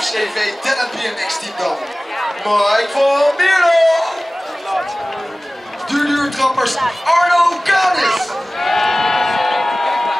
CV Talent BMX team dan. Mike van Mierlo. Duurduurtrappers Arno Kanis.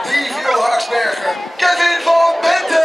Devio Haaksberger. Kevin van Bente.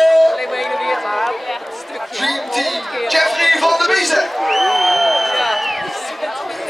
Dream Team Jeffrey van der Biezen.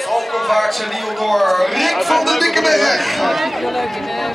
Valkenvaartse Lieldoor Rick van Dikkenberg.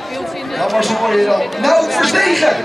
De vinden. Ja, maar zo hoor je dan. Nou, Verstegen.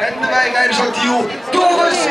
En de wijnrijders uit Tiel, De.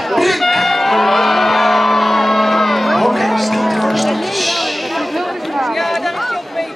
Ja, daar is ook mee.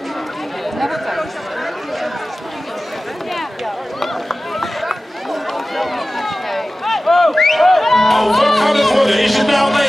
Oh, wat gaat het? Is het nou de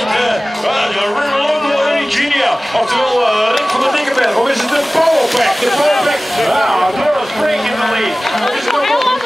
oftewel uh, Rick van der Dikkenberg, of is het de Powerpack? De Powerpack, ja, Doris Brink in de lead. Is het ook nog een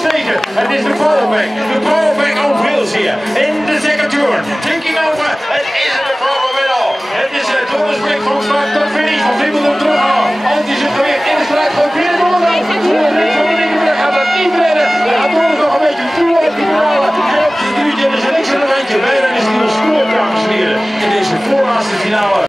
versteken? Het is de Powerpack, de Powerpack over Hills hier, in de second turn, over, het is de Power Medal. Het is uh, Doris Brink van